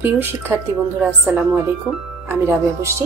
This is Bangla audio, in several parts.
প্রিয় শিক্ষার্থী বন্ধুরা, আসসালামু আলাইকুম। আমি রাবিয়া বসছি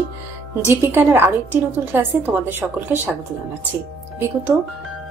জিপিকানের আরেকটি নতুন ক্লাসে তোমাদের সকলকে স্বাগত জানাচ্ছি। বিগত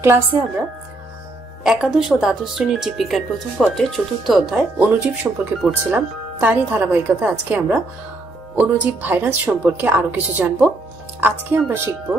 ক্লাসে আমরা একাদশ ও দ্বাদশ শ্রেণির জীবিকার প্রথম পত্রের চতুর্থ অধ্যায় অনুজীব সম্পর্কে পড়ছিলাম। তারই ধারাবাহিকতা আজকে আমরা অনুজীব ভাইরাস সম্পর্কে আরও কিছু জানব। আজকে আমরা শিখব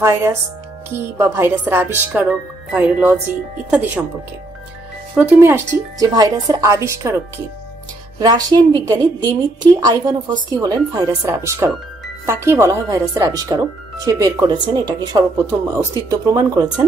ভাইরাস কি বা ভাইরাসের আবিষ্কারক, ভাইরোলজি ইত্যাদি সম্পর্কে। প্রথমে আসছি যে ভাইরাসের আবিষ্কারক কি। রাশিয়ান বিজ্ঞানী দিমিত্রি আইভানোভস্কি হলেন ভাইরাসের আবিষ্কারক। তাকেই বলা হয় ভাইরাসের আবিষ্কারক। সে বের করেছেন, এটাকে সর্বপ্রথম অস্তিত্ব প্রমাণ করেছেন।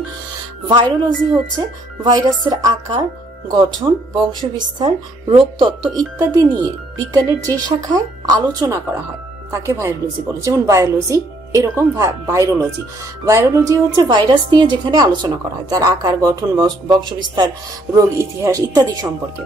ভাইরোলজি হচ্ছে ভাইরাসের আকার, গঠন, বংশবিস্তার, রোগতত্ত্ব ইত্যাদি নিয়ে বিজ্ঞানের যে শাখায় আলোচনা করা হয়, তাকে ভাইরোলজি বলে। যেমন বায়োলজি, এরকম ভাইরোলজি। ভাইরোলজি হচ্ছে ভাইরাস নিয়ে যেখানে আলোচনা করা হয় তার আকার, গঠন বংশবিস্তার, রোগ ইতিহাস ইত্যাদি সম্পর্কে।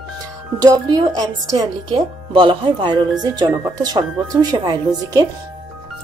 ডব্লিউ এম স্ট্যানলিকে বলা হয় ভাইরোলজির জনকর্তা সর্বপ্রথম সে ভাইরোলজিকে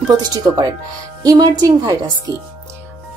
প্রতিষ্ঠিত করেন। ইমার্জিং ভাইরাস কি?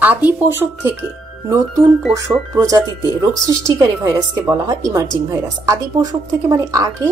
আদি পোষক থেকে নতুন পোষক প্রজাতিতে রোগ সৃষ্টিকারী ভাইরাসকে বলা হয় ইমার্জিং ভাইরাস। আদি পোষক থেকে মানে আগে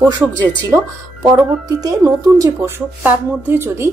পোষক যে ছিল, পরবর্তীতে নতুন যে পোষক, তার মধ্যে যদি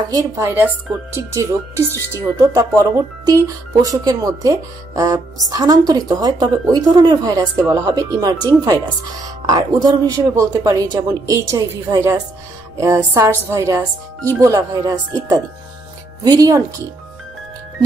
আগের ভাইরাস কর্তৃক যে রোগটি সৃষ্টি হতো, তা পরবর্তী পোষকের মধ্যে স্থানান্তরিত হয়, তবে ওই ধরনের ভাইরাসকে বলা হবে ইমার্জিং ভাইরাস। আর উদাহরণ হিসেবে বলতে পারি যেমন HIV virus SARS virus, Ebola virus ইত্যাদি। ভিরিয়ন কি?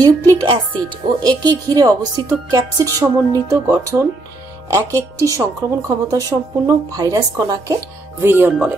নিউক্লিক অ্যাসিড ও একে ঘিরে অবস্থিত ক্যাপসিড সমন্বিত গঠন এক একটি সংক্রমণ ক্ষমতা সম্পূর্ণ ভাইরাস কণাকে ভেরিয়ন বলে।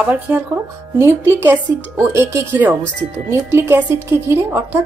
আবার খেয়াল করো, নিউক্লিক অ্যাসিড ও একে ঘিরে অবস্থিত। নিউক্লিক অ্যাসিডকে ঘিরে অর্থাৎ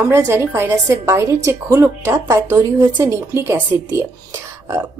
আমরা জানি ভাইরাসের বাইরের যে খোলকটা তাই তৈরি হয়েছে নিউক্লিক অ্যাসিড দিয়ে।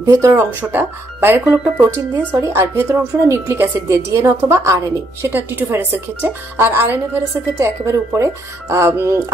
ভেতরের অংশটা, বাইরের খোলকটা প্রোটিন দিয়ে সরি আর ভেতরের অংশটা নিউক্লিক অ্যাসিড দিয়ে ডিএনএ অথবা আরএনএ সেটা টিটু ভাইরাসের ক্ষেত্রে। আর আরএনএ ভাইরাসের ক্ষেত্রে একেবারে উপরে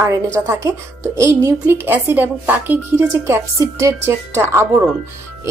আরএনএটা থাকে। তো এই নিউক্লিক অ্যাসিড এবং তাকে ঘিরে যে ক্যাপসিডের যে একটা আবরণ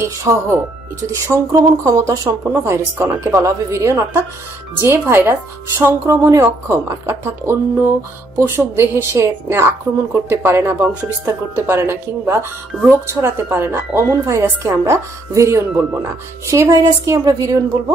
এই সহ যদি সংক্রমণ ক্ষমতা সম্পন্ন ভাইরাস কণাকে বলা হবে ভিরিয়ন, অর্থাৎ যে ভাইরাস সংক্রমণে অক্ষম অর্থাৎ অন্য পোষক দেহে সে আক্রমণ করতে পারে না বংশ বিস্তার করতে পারে না কিংবা রোগ ছড়াতে পারে না, অমন ভাইরাসকে আমরা ভেরিয়ন বলব না। সেই ভাইরাসকে আমরা ভেরিয়ন বলব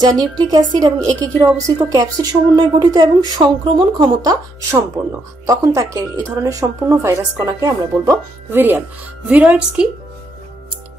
যা নিউক্লিক অ্যাসিড এবং একে ঘিরে অবস্থিত ক্যাপসিড সমন্বয় গঠিত এবং সংক্রমণ ক্ষমতা সম্পন্ন। তখন তাকে এই ধরনের সম্পূর্ণ ভাইরাস কণাকে আমরা বলব ভেরিয়ান। ভিরয়েডস কি?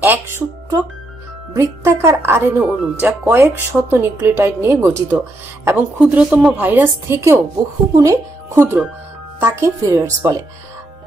এক সূত্র বৃত্তাকার আরএনএ অণু যা কয়েক শত নিউক্লিওটাইড নিয়ে গঠিত এবং ক্ষুদ্রতম ভাইরাস থেকেও বহু গুণে ক্ষুদ্র, তাকে ভিরিয়ডস বলে।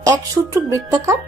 এক সূত্র বৃত্তাকার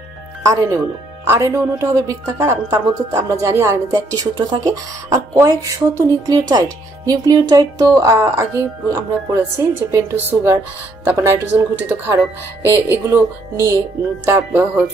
আরএনএ অণু। আরএনএ অণুটা হবে বৃত্তাকার এবং তার মধ্যে আমরা জানি আরএনএতে একটি সূত্র থাকে। আর কয়েক শত নিউক্লিওটাইড। নিউক্লিওটাইড তো আগে আমরা পড়েছি যে পেন্টো সুগার, তারপর নাইট্রোজেন ঘটিত ক্ষারক এগুলো নিয়ে তার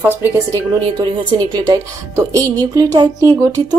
ফসফরিক অ্যাসিড এগুলো নিয়ে তৈরি হয়েছে নিউক্লিওটাইড। তো এই নিউক্লিওটাইড নিয়ে গঠিত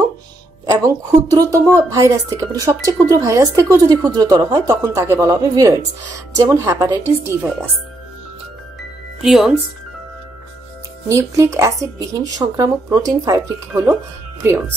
এবং ক্ষুদ্রতম ভাইরাস থেকে মানে সবচেয়ে ক্ষুদ্র ভাইরাস থেকেও যদি ক্ষুদ্রতর হয়, তখন তাকে বলা হবে ভিরয়েডস, যেমন hepatitis D virus prions nucleic acid বিহীন সংক্রামক প্রোটিন ফাইব্রিক হলো প্রিয়ন্স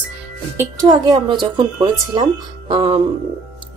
একটু আগে আমরা যখন পড়েছিলাম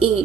এই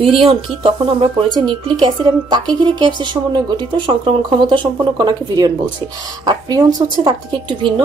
ভিরিয়ন কি, তখন আমরা পড়েছি নিউক্লিক অ্যাসিড এবং তাকে ঘিরে ক্যাপসিড সমন্বয়ে গঠিত সংক্রমণ ক্ষমতা সম্পন্ন কণাকে ভিরিয়ন বলছি। আর প্রিয়ন্স হচ্ছে তার থেকে একটু ভিন্ন।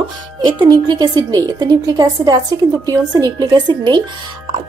এতে নিউক্লিক অ্যাসিড নেই। এতে নিউক্লিক অ্যাসিড আছে, কিন্তু প্রিয়ন্সে নিউক্লিক অ্যাসিড নেই।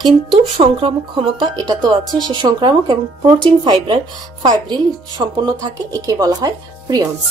কিন্তু সংক্রামক ক্ষমতা এটা তো আছে, সে সংক্রামক এবং প্রোটিন ফাইব্রার ফাইব্রিল সম্পন্ন থাকে, একে বলা হয় প্রিয়ন্স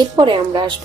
এরপরে আমরা আসব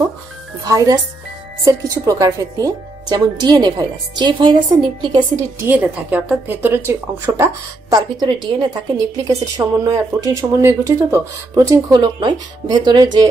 ভাইরাসের কিছু প্রকারভেদ নিয়ে, যেমন ডিএনএ ভাইরাস। যে ভাইরাসে নিউক্লিক অ্যাসিডের ডিএনএ থাকে, অর্থাৎ ভেতরের যে অংশটা, তার ভিতরে ডিএনএ থাকে। নিউক্লিক অ্যাসিড সমন্বয় আর প্রোটিন সমন্বয়ে গঠিত তো, প্রোটিন খোলক নয়। ভেতরে যে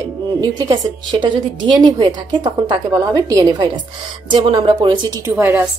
নিউক্লিক অ্যাসিড, সেটা যদি ডিএনএ হয়ে থাকে, তখন তাকে বলা হবে ডিএনএ ভাইরাস। যেমন আমরা পড়েছি টিটু ভাইরাস,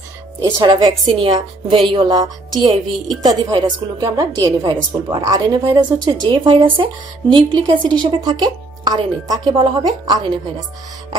এছাড়া ভ্যাকসিনিয়া, ভেরিওলা টিআইভি ইত্যাদি ভাইরাসগুলোকে আমরা ডিএনএ ভাইরাস বলব। আর আরএনএ ভাইরাস হচ্ছে যে ভাইরাসে নিউক্লিক অ্যাসিড হিসেবে থাকে আরএনএ, তাকে বলা হবে আরএনএ ভাইরাস।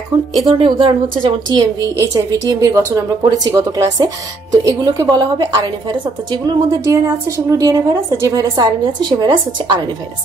এখন এ ধরনের উদাহরণ হচ্ছে যেমন টিএমভি, এইচআইভি, টিএমভির গঠন আমরা পড়েছি গত ক্লাসে। তো এগুলোকে বলা হবে আরএনএ ভাইরাস, অর্থাৎ যেগুলোর মধ্যে ডিএনএ আছে সেগুলো ডিএনএ ভাইরাস, আর যে ভাইরাস আরএনএ আছে সে ভাইরাস হচ্ছে আরএনএ ভাইরাস।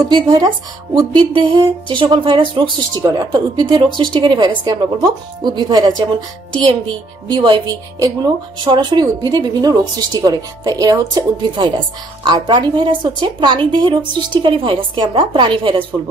উদ্ভিদ ভাইরাস, উদ্ভিদ দেহে যে সকল ভাইরাস রোগ সৃষ্টি করে, অর্থাৎ উদ্ভিদ দেহে রোগ সৃষ্টিকারী ভাইরাসকে আমরা বলব উদ্ভিদ ভাইরাস, যেমন টিএমভি, বিওয়াইভি, এগুলো সরাসরি উদ্ভিদে বিভিন্ন রোগ সৃষ্টি করে। তাই এরা হচ্ছে উদ্ভিদ ভাইরাস। আর প্রাণী ভাইরাস হচ্ছে প্রাণী দেহে রোগ সৃষ্টিকারী ভাইরাসকে আমরা প্রাণী ভাইরাস বলব।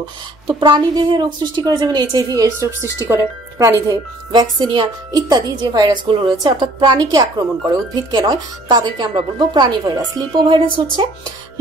তো প্রাণী দেহে রোগ সৃষ্টি করে, যেমন এইচআইভি এইডস রোগ সৃষ্টি করে প্রাণীদের ভ্যাকসিনিয়া ইত্যাদি যে ভাইরাসগুলো রয়েছে, অর্থাৎ প্রাণীকে আক্রমণ করে, উদ্ভিদকে নয়, তাদেরকে আমরা বলব প্রাণী ভাইরাস। লিপো ভাইরাস হচ্ছে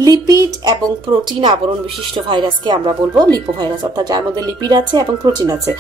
লিপিড এবং প্রোটিন আবরণ বিশিষ্ট ভাইরাসকে আমরা বলব লিপো ভাইরাস অর্থাৎ যার মধ্যে লিপিড আছে এবং প্রোটিন আছে।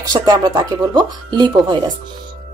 একসাথে আমরা তাকে বলব লিপো ভাইরাস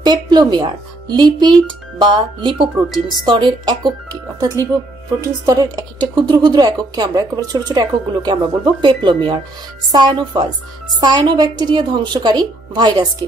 পেপলোমিয়ার লিপিড বা লিপোপ্রোটিন স্তরের একককে, অর্থাৎ লিপো প্রোটিন স্তরের এক একটা ক্ষুদ্র ক্ষুদ্র একককে আমরা একেবারে ছোট ছোট এককগুলোকে আমরা বলব পেপলোমিয়ার সায়ানোফাজ সায়ানো ব্যাকটেরিয়া ধ্বংসকারী ভাইরাসকে।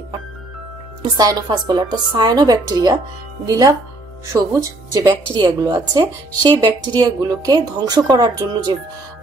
সায়ানোফাজ বলে অর্থাৎ সায়ানো ব্যাকটেরিয়া নীলাভ, সবুজ যে ব্যাকটেরিয়াগুলো আছে, সেই ব্যাকটেরিয়াগুলোকে ধ্বংস করার জন্য যে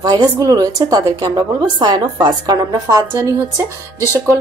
ভাইরাসগুলো রয়েছে, তাদেরকে আমরা বলব সায়ানোফাজ কারণ আমরা ফাজ জানি হচ্ছে যে সকল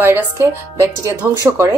ভাইরাসকে ব্যাকটেরিয়া ধ্বংস করে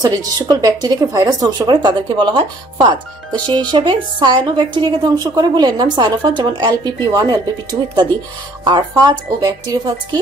সরি যে সকল ব্যাকটেরিয়াকে ভাইরাস ধ্বংস করে, তাদেরকে বলা হয় ফাজ তো সেই হিসাবে সায়ানো ব্যাকটেরিয়াকে ধ্বংস করে বলে এর নাম সায়ানোফাজ যেমন এলপিপি ওয়ান এলপিপি টু ইত্যাদি। আর ফাজ ও ব্যাকটেরিয়াফাজ কি?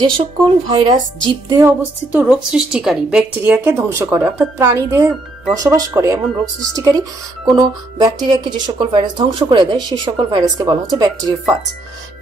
যে সকল ভাইরাস জীবদেহে অবস্থিত রোগ সৃষ্টিকারী ব্যাকটেরিয়াকে ধ্বংস করে, অর্থাৎ প্রাণী দেহে বসবাস করে এমন রোগ সৃষ্টিকারী কোনো ব্যাকটেরিয়াকে যে সকল ভাইরাস ধ্বংস করে দেয়, সেই সকল ভাইরাসকে বলা হচ্ছে ব্যাকটেরিয়া ফাজ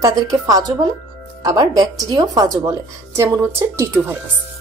তাদেরকে ফাজও বলে, আবার ব্যাকটেরিয়া ফাজও বলে। যেমন হচ্ছে টিটু ভাইরাস।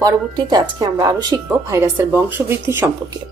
পরবর্তীতে আজকে আমরা আরও শিখব ভাইরাসের বংশবৃদ্ধি সম্পর্কে।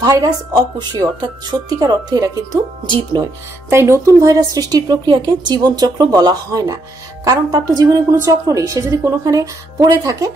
ভাইরাস অকুশীয় অর্থাৎ সত্যিকার অর্থে এরা কিন্তু জীব নয়। তাই নতুন ভাইরাস সৃষ্টির প্রক্রিয়াকে জীবনচক্র বলা হয় না। কারণ তার তো জীবনে কোনো চক্র নেই। সে যদি কোনোখানে পড়ে থাকে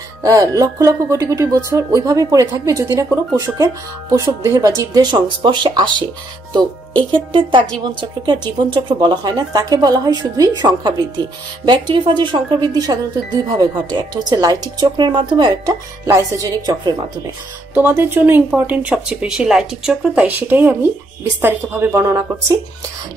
লক্ষ লক্ষ কোটি কোটি বছর ওইভাবে পড়ে থাকবে যদি না কোনো পোষকের, পোষক দেহের বা জীবদের সংস্পর্শে আসে। তো এক্ষেত্রে তার জীবনচক্রকে আর জীবনচক্র বলা হয় না, তাকে বলা হয় শুধুই সংখ্যা বৃদ্ধি। ব্যাকটেরিয়াফাজের সংখ্যা বৃদ্ধি সাধারণত দুই ভাবে ঘটে, একটা হচ্ছে লাইটিক চক্রের মাধ্যমে আর একটা লাইসোজেনিক চক্রের মাধ্যমে। তোমাদের জন্য ইম্পর্টেন্ট সবচেয়ে বেশি লাইটিক চক্র, তাই সেটাই আমি বিস্তারিতভাবে বর্ণনা করছি।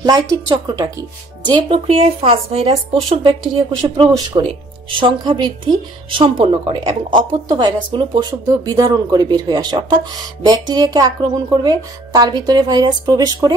লাইটিক চক্রটা কি? যে প্রক্রিয়ায় ফাজ ভাইরাস পোষক ব্যাকটেরিয়া কোষে প্রবেশ করে সংখ্যা বৃদ্ধি সম্পন্ন করে এবং অপত্য ভাইরাসগুলো পোষক বিধারণ করে বের হয়ে আসে। অর্থাৎ ব্যাকটেরিয়াকে আক্রমণ করবে, তার ভিতরে ভাইরাস প্রবেশ করে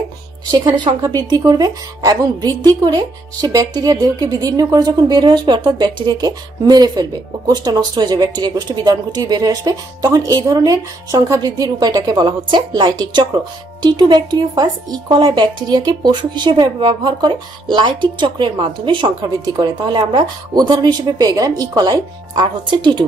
সেখানে সংখ্যা বৃদ্ধি করবে এবং বৃদ্ধি করে সে ব্যাকটেরিয়া দেহকে বিদীর্ণ করে যখন বের হয়ে আসবে, অর্থাৎ ব্যাকটেরিয়াকে মেরে ফেলবে ও কোষটা নষ্ট হয়ে যাবে, ব্যাকটেরিয়া কোষটা বিদারণ ঘটিয়ে বের হয়ে আসবে। তখন এই ধরনের সংখ্যা বৃদ্ধির উপায়টাকে বলা হচ্ছে লাইটিক চক্র। টিটু ব্যাকটেরিওফাস ইকলায় ব্যাকটেরিয়াকে পোষক হিসেবে ব্যবহার করে লাইটিক চক্রের মাধ্যমে সংখ্যা বৃদ্ধি করে। তাহলে আমরা উদাহরণ হিসেবে পেয়ে গেলাম ইকলাই আর হচ্ছে টিটু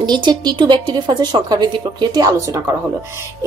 নিচে টিটু ব্যাকটেরিওফাজের সংখ্যাবৃদ্ধি প্রক্রিয়াটি আলোচনা করা হলো।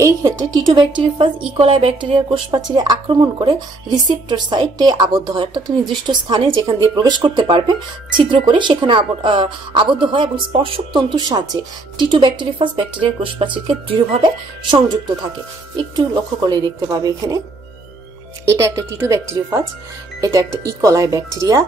এই ক্ষেত্রে টিটু ব্যাকটেরিওফাজ ইকোলাই ব্যাকটেরিয়ার কোষ প্রাচীরে আক্রমণ করে রিসিপ্টর সাইটে আবদ্ধ হয়। অর্থাৎ নির্দিষ্ট স্থানে যেখান দিয়ে প্রবেশ করতে পারবে, ছিদ্র করে সেখানে আবদ্ধ হয় এবং স্পর্শক তন্তুর সাহায্যে টিটু ব্যাকটেরিওফাজ ব্যাকটেরিয়ার কোষ প্রাচীরকে দৃঢ়ভাবে সংযুক্ত থাকে। একটু লক্ষ্য করলেই দেখতে পাবে এখানে। এটা একটা টিটু ব্যাকটেরিওফাজ এটা একটা ইকলাই ব্যাকটেরিয়া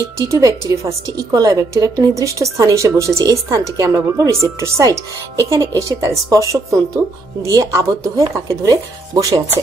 এই টিটু ব্যাকটেরিয়া ফার্স্টে ইকলাই ব্যাকটেরিয়া একটা নির্দিষ্ট স্থানে এসে বসেছে। এই স্থানটিকে আমরা বলব রিসেপ্টর সাইট এখানে এসে তার স্পর্শক তন্তু দিয়ে আবদ্ধ হয়ে তাকে ধরে বসে আছে।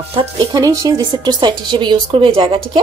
অর্থাৎ এখানে সে রিসেপ্টর সাইট হিসেবে ইউজ করবে এই জায়গাটিকে।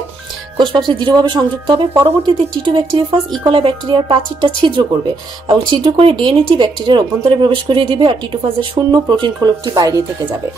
কোষপ্রাচীর দৃঢ়ভাবে সংযুক্ত হবে। পরবর্তীতে টিটু ব্যাকটেরিয়াফাস ইকোলাই ব্যাকটেরিয়ার প্রাচীরটা ছিদ্র করবে এবং ছিদ্র করে ডিএনএটি ব্যাকটেরিয়ার অভ্যন্তরে প্রবেশ করিয়ে দিবে আর টিটুফাজের শূন্য প্রোটিন খোলকটি বাইরে থেকে যাবে।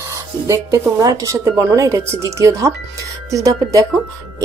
দেখবে তোমরা এটার সাথে বর্ণনা, এটা হচ্ছে দ্বিতীয় ধাপ। তৃতীয় ধাপের দেখো,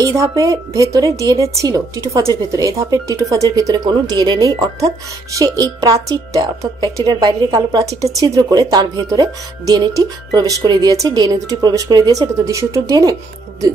এই ধাপে ভেতরে ডিএনএ ছিল টিটুফাজের ভেতরে। এই ধাপের টিটুফাজের ভেতরে কোনো ডিএনএ নেই, অর্থাৎ সে এই প্রাচীরটা, অর্থাৎ ব্যাকটেরিয়ার বাইরের কালো প্রাচীরটা ছিদ্র করে তার ভেতরে ডিএনএটি প্রবেশ করে দিয়েছে। ডিএনএ দুটি প্রবেশ করে দিয়েছে, এটা তো দ্বিসূত্রক ডিএনএ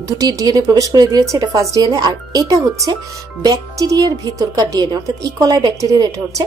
দুটি ডিএনএ প্রবেশ করে দিয়েছে, এটা ফার্স্ট ডিএনএ আর এটা হচ্ছে ব্যাকটেরিয়ার ভিতরকার ডিএনএ অর্থাৎ ইকলাই ব্যাকটেরিয়ার এটা হচ্ছে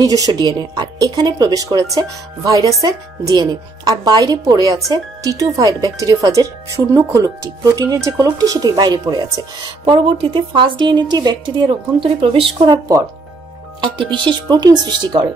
নিজস্ব ডিএনএ আর এখানে প্রবেশ করেছে ভাইরাসের ডিএনএ আর বাইরে পড়ে আছে টিটু ব্যাকটেরিওফাজের শূন্য খোলকটি প্রোটিনের যে খোলকটি সেটি বাইরে পড়ে আছে। পরবর্তীতে ফার্স্ট ডিএনএটি ব্যাকটেরিয়ার অভ্যন্তরে প্রবেশ করার পর একটি বিশেষ প্রোটিন সৃষ্টি করে,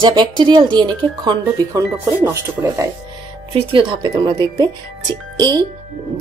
যা ব্যাকটেরিয়াল ডিএনএ কে খণ্ড বিখণ্ড করে নষ্ট করে দেয়। তৃতীয় ধাপে তোমরা দেখবে যে এই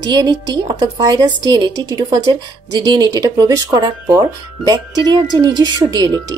ডিএনএটি অর্থাৎ ভাইরাস ডিএনএটি টিটোফাজের যে ডিএনএটি এটা প্রবেশ করার পর ব্যাকটেরিয়ার যে নিজস্ব ডিএনএটি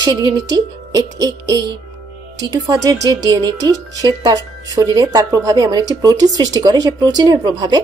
সে ডিএনএটি এই টিটুফাজের যে ডিএনএটি সে তার শরীরে তার প্রভাবে এমন একটি প্রোটিন সৃষ্টি করে, সে প্রোটিনের প্রভাবে,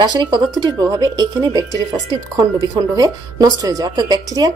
রাসায়নিক পদার্থটির প্রভাবে এখানে ব্যাকটেরিয়া ফার্স্টটি খণ্ড বিখণ্ড হয়ে নষ্ট হয়ে যায়। অর্থাৎ ব্যাকটেরিয়ার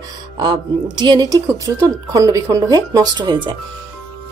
ডিএনএটি খুব দ্রুত খণ্ড বিখণ্ড হয়ে নষ্ট হয়ে যায়।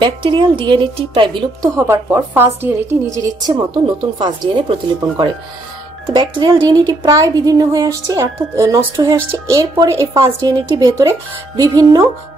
ব্যাকটেরিয়াল ডিএনএটি প্রায় বিলুপ্ত হবার পর ফার্স্ট ডিএনএটি নিজের ইচ্ছে মতো নতুন ফার্স্ট ডিএনএ প্রতিলিপন করে। তো ব্যাকটেরিয়াল ডিএনএটি প্রায় বিভিন্ন হয়ে আসছে, অর্থাৎ, নষ্ট হয়ে আসছে। এরপরে এই ফার্স্ট ডিএনএটি ভেতরে বিভিন্ন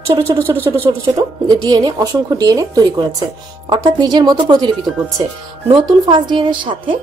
ছোট ছোট ছোট ছোট ছোট ছোট ডিএনএ অসংখ্য ডিএনএ তৈরি করেছে। অর্থাৎ নিজের মতো প্রতিলিপিত করছে। নতুন ফার্স্ট ডিএনএ সাথে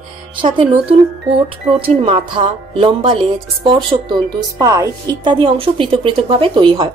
সাথে নতুন কোট, প্রোটিন মাথা, লম্বা লেজ, স্পর্শক তন্তু, স্পাইক ইত্যাদি অংশ পৃথক পৃথকভাবে তৈরি হয়।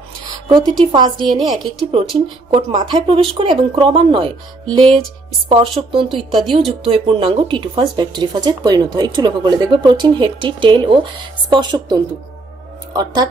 প্রতিটি ফার্স্ট ডিএনএ এক একটি প্রোটিন কোট মাথায় প্রবেশ করে এবং ক্রমান্বয়ে লেজ, স্পর্শক তন্তু ইত্যাদিও যুক্ত হয়ে পূর্ণাঙ্গ টিটুফাস ব্যাকটেরিফাজে পরিণত হয়। একটু লক্ষ্য করে দেখবে, প্রোটিন হেডটি টেল ও স্পর্শক তন্তু। অর্থাৎ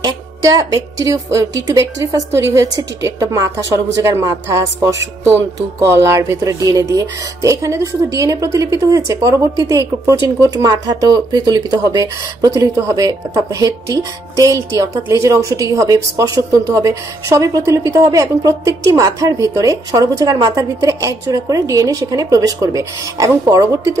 একটা ব্যাকটেরিয়া টিটু ব্যাকটেরিয়াফাস তৈরি হয়েছে একটা মাথা সরভুজাকার মাথা, স্পর্শ, তন্তু, কলার ভেতরে ডিএনএ দিয়ে। তো এখানে তো শুধু ডিএনএ প্রতিলিপিত হয়েছে, পরবর্তীতে এই প্রোটিন কোট মাথাটাও প্রতিলিপিত হবে প্রতিলিপিত হবে, তারপর হেডটি টেলটি অর্থাৎ লেজের অংশটি হবে, স্পর্শক তন্তু হবে, সবই প্রতিলিপিত হবে এবং প্রত্যেকটি মাথার ভিতরে সরভুজাকার মাথার ভিতরে এক জোড়া করে ডিএনএ সেখানে প্রবেশ করবে। এবং পরবর্তীতে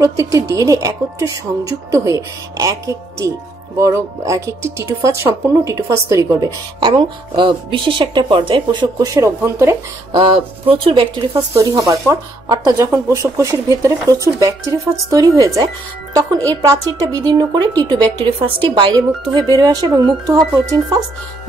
প্রত্যেকটি ডিএনএ একত্রে সংযুক্ত হয়ে এক একটি বড় এক একটি টিটুফাজ সম্পূর্ণ টিটুফাজ তৈরি করবে। এবং বিশেষ একটা পর্যায়ে পোষক কোষের অভ্যন্তরে প্রচুর ব্যাকটেরিয়াফাজ তৈরি হবার পর, অর্থাৎ যখন পোষক কোষের ভেতরে প্রচুর ব্যাকটেরিয়াফাজ তৈরি হয়ে যায়, তখন এর প্রাচীরটা বিদীর্ণ করে টিটু ব্যাকটেরিয়াফাজটি বাইরে মুক্ত হয়ে বেরোয় আসে এবং মুক্ত হওয়া প্রোটিন ফাস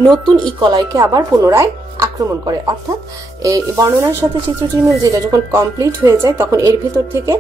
নতুন ইকলাইকে আবার পুনরায় আক্রমণ করে। অর্থাৎ এই বর্ণনার সাথে চিত্রটির মিল যেটা যখন কমপ্লিট হয়ে যায়, তখন এর ভিতর থেকে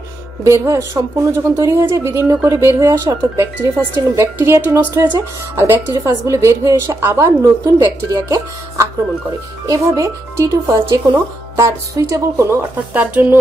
বের হয়ে সম্পূর্ণ যখন তৈরি হয়ে যায়, বিদীর্ণ করে বের হয়ে আসে, অর্থাৎ ব্যাকটেরিয়া ফাস্টে ব্যাকটেরিয়াটি নষ্ট হয়ে যায়, আর ব্যাকটেরিয়া ফাস্টগুলো বের হয়ে এসে আবার নতুন ব্যাকটেরিয়াকে আক্রমণ করে। এভাবে টি টু ফার্স্ট যে কোনো তার সুইটেবল কোনো, অর্থাৎ তার জন্য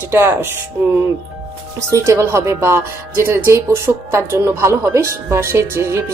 যেটা সুইটেবল হবে বা যেটা যেই পশুক তার জন্য ভালো হবে, বা সে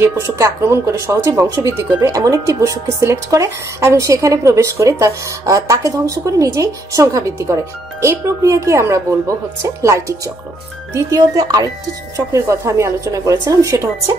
যে পশুকে আক্রমণ করে সহজে বংশবৃদ্ধি করবে, এমন একটি পশুকে সিলেক্ট করে এবং সেখানে প্রবেশ করে তাকে ধ্বংস করে নিজেই সংখ্যা বৃদ্ধি করে। এই প্রক্রিয়াকে আমরা বলব হচ্ছে লাইটিক চক্র। দ্বিতীয়তে আরেকটি চক্রের কথা আমি আলোচনা করেছিলাম, সেটা হচ্ছে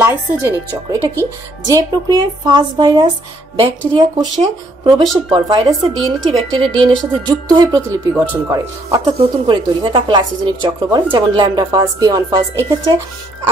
লাইসোজেনিক চক্র। এটা কি? যে প্রক্রিয়ায় ফাস্ট ভাইরাস ব্যাকটেরিয়া কোষে প্রবেশের পর ভাইরাসের ডিএনএটি ব্যাকটেরিয়া ডিএনএর সাথে যুক্ত হয়ে প্রতিলিপি গঠন করে। অর্থাৎ নতুন করে তৈরি হয় তাকে লাইসোজেনিক চক্র বলে, যেমন ল্যামডা ফাস পিওয়ান ফাস এক্ষেত্রে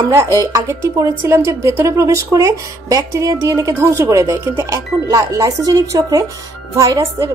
আমরা আগেরটি পড়েছিলাম যে ভেতরে প্রবেশ করে ব্যাকটেরিয়া ডিএনএ কে ধ্বংস করে দেয়। কিন্তু এখন লাইসোজেনিক চক্রে ভাইরাসের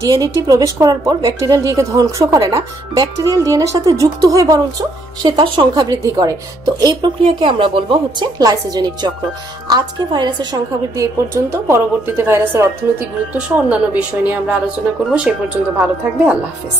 ডিএনএটি প্রবেশ করার পর ব্যাকটেরিয়াল ডিএনএ ধ্বংস করে না। ব্যাকটেরিয়াল ডিএনএর সাথে যুক্ত হয়ে বরঞ্চ সে তার সংখ্যা বৃদ্ধি করে। তো এই প্রক্রিয়াকে আমরা বলব হচ্ছে লাইসোজেনিক চক্র। আজকে ভাইরাসের সংখ্যা বৃদ্ধি এ পর্যন্ত। পরবর্তীতে ভাইরাসের অর্থনৈতিক গুরুত্ব সহ অন্যান্য বিষয় নিয়ে আমরা আলোচনা করব। সে পর্যন্ত ভালো থাকবে। আল্লাহ হাফিজ।